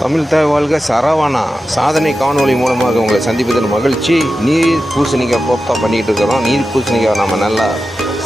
தமிழ் தாய் வாழ்க சரவணா. சாதனை காணொளி மூலமாக உங்களை சந்திப்பதில் மகிழ்ச்சி. நீர் பூசணிக்காய் கோப்தா பண்ணிகிட்டு இருக்கிறோம். நீர் பூசணிக்காய் நம்ம நல்லா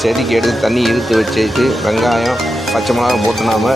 செதுக்கி எடுத்து தண்ணி இழுத்து வச்சுட்டு வெங்காயம் பச்சை மிளகாய் போட்டு நாம்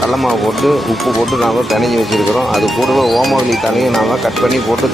கடலமாவை போட்டு உப்பு போட்டு நாம் பிணைஞ்சி வச்சுருக்கிறோம். அது கூடவே ஓமவல்லி தலையும் நாம் கட் பண்ணி போட்டு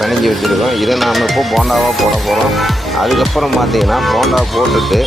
பிணைஞ்சி வச்சுருக்கோம். இதை நாம் இப்போ போண்டாவாக போட போகிறோம் அதுக்கப்புறம் பார்த்திங்கன்னா போண்டா போட்டுட்டு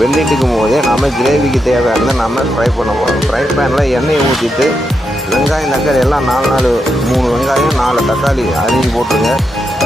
வெந்துட்டுக்கும் போதே நம்ம கிரேவிக்கு தேவையானதை நம்ம ஃப்ரை பண்ண போகிறோம் ஃப்ரை பேனில் எண்ணெயை ஊற்றிட்டு வெங்காயம் தக்காளி எல்லாம் நாலு நாலு மூணு வெங்காயம் நாலு தக்காளி அரிஞ்சு போட்டுருங்க.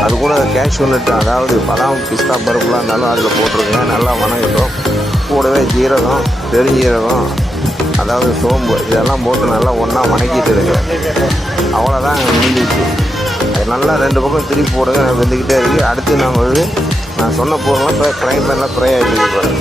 அது கூட கேஷ்யூ நட்டு அதாவது பதாம் பிஸ்தா பருப்புலாம் இருந்தாலும் அதில் போட்டுருங்க. நல்லா வணங்கட்டும். கூடவே ஜீரகம் பெருஞ்சீரகம் அதாவது சோம்பு இதெல்லாம் போட்டு நல்லா ஒன்றா வணக்கிட்டு இருங்க. அவ்வளோதான் முடிஞ்சிச்சு. அது நல்லா ரெண்டு பக்கம் திருப்பி போடுங்க. நான் வெந்துக்கிட்டே இருக்குது அடுத்து நான் வந்து நான் சொன்ன பொருள்லாம் இப்போ ஃப்ரை பேனில் ஃப்ரை ஆகிட்டு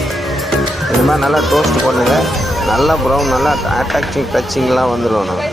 இந்த மாதிரி நல்லா டோஸ்ட் பண்ணுங்கள் நல்லா ப்ரௌன் நல்லா அட்டாக்சிங் டச்சிங்லாம் வந்துடும் நம்ம.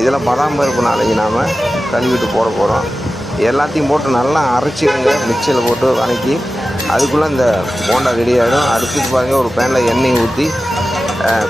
இதெல்லாம் பதாம் பருப்பு நாளைக்கு நாம் கழுவிட்டு போட போகிறோம் எல்லாத்தையும் போட்டு நல்லா அரைச்சிடுங்க மிக்சியில் போட்டு வதக்கி அதுக்குள்ளே இந்த போண்டா ரெடி ஆகிடும் அடுத்து பாருங்கள் ஒரு பேனில் எண்ணெய் ஊற்றி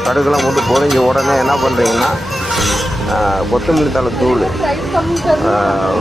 கடுகுலாம் போட்டு பொரிஞ்ச உடனே என்ன பண்ணுறீங்கன்னா கொத்தமல்லி தழை தூள்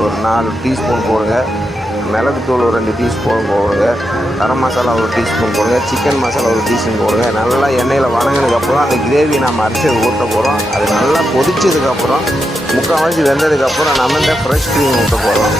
ஒரு நாலு டீஸ்பூன் போடுங்க. மிளகுத்தூள் ஒரு ரெண்டு டீஸ்பூன் போடுங்க. கரம் மசாலா ஒரு டீஸ்பூன் போடுங்க. சிக்கன் மசாலா ஒரு டீஸ்பூன் போடுங்க. நல்லா எண்ணெயில் வணங்கினதுக்கப்புறம் அந்த கிரேவி நம்ம அரைச்சி ஊற்ற போகிறோம் அது நல்லா கொதிச்சதுக்கப்புறம் முக்கால்வாசி வெந்ததுக்கப்புறம் நம்ம இந்த ஃப்ரெஷ் க்ரீம் ஊற்ற போகிறோம்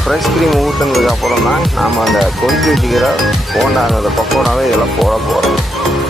ஃப்ரெஷ் க்ரீம் ஊற்றுனதுக்கப்புறம் தான் நாம் அந்த கொதிச்சு வச்சுக்கிற போண்டா அந்த பக்கோடாவே இதில் போட போகிறோம்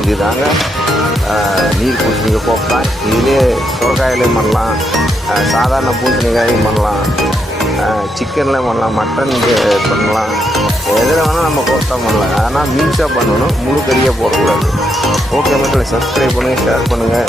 இதுதாங்க ஆஹ், நீர் பூசணிக்காய் கோப்பா இதுலேயே சுரக்காயிலையும் பண்ணலாம். சாதாரண பூசணிக்காயும் பண்ணலாம். சிக்கனில் பண்ணலாம் மட்டன் பண்ணலாம். எதில் வேணால் நம்ம கோப்தா பண்ணலாம். ஆனால் மீன்ஸாக பண்ணணும். முழு கறியாக போடக்கூடாது. ஓகே மக்களை சப்ஸ்கிரைப் பண்ணுங்கள் ஷேர் பண்ணுங்கள்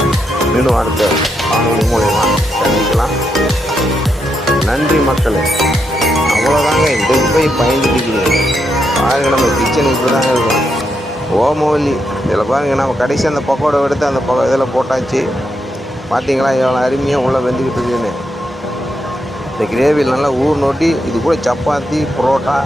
மீண்டும் அடுத்த வானொலி மூலயமா சந்திக்கலாம். நன்றி மக்களே. அவ்வளோதாங்க இதுக்கு போய் பயந்துட்டு பாருங்கள் நம்ம கிச்சன் இப்படி தாங்க இருக்கும் ஓமவல்லி இதில் பாருங்க நம்ம கடைசி அந்த பக்கோடை எடுத்து அந்த பக்கம் இதில் போட்டாச்சு. பார்த்தீங்களா எவ்வளோ அருமையாக உள்ளே வெந்துக்கிட்டு இருக்குன்னு. இந்த கிரேவியில் நல்லா ஊர் நோட்டி இது கூட சப்பாத்தி புரோட்டா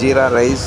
ஜீரா ரைஸ்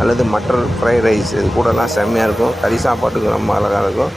அல்லது மட்டர் ஃப்ரை ரைஸ். இது கூடலாம் செம்மையாக இருக்கும். கறி சாப்பாட்டுக்கு ரொம்ப அழகாக இருக்கும்.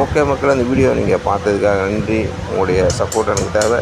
ஓகே மக்கள் அந்த வீடியோ நீங்கள் பார்த்ததுக்காக நன்றி. உங்களுடைய சப்போர்ட் எனக்கு தேவை.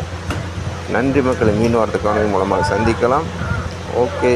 நன்றி மக்களை மீன் வார்த்தை காணொலி மூலமாக சந்திக்கலாம். ஓகே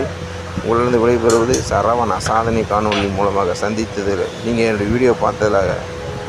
உங்களிருந்து விடைபெறுவது சரவணா சாதனை காணொலி மூலமாக சந்தித்ததில் நீங்கள் என்னுடைய வீடியோ பார்த்ததில்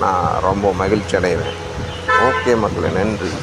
நான் ரொம்ப மகிழ்ச்சி அடைவேன் ஓகே மக்களே நன்றி.